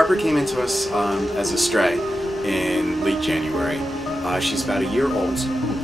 Harper came into us um, as a stray in late January. Uh, she's about a year old,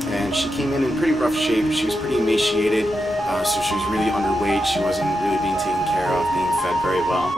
and she came in in pretty rough shape. She was pretty emaciated, uh, so she was really underweight. She wasn't really being taken care of, being fed very well.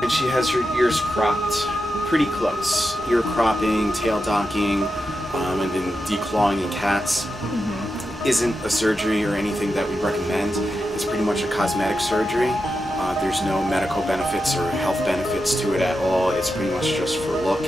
And she has her ears cropped pretty close. Ear cropping, tail docking, um, and then declawing in cats isn't a surgery or anything that we recommend. It's pretty much a cosmetic surgery. Uh, there's no medical benefits or health benefits to it at all. It's pretty much just for look,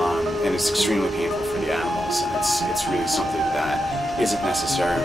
um, and it's extremely painful for the animals, and it's it's really something that isn't necessary.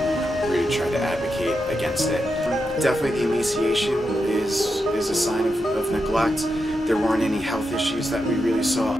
We really try to advocate against it. Definitely, the emaciation is is a sign of, of neglect. There weren't any health issues that we really saw.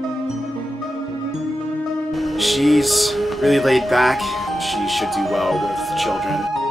She's really laid back. She should do well with children.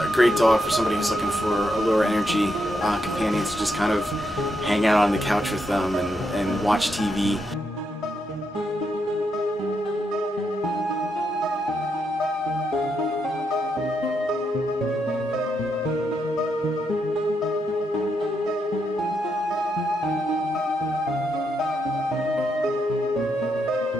A great dog for somebody who's looking for a lower energy uh, companion to just kind of hang out on the couch with them and, and watch TV.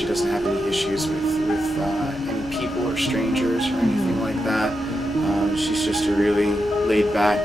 She doesn't have any issues with, with uh, any people or strangers or anything like that. Um, she's just a really laid back,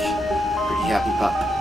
pretty happy pup.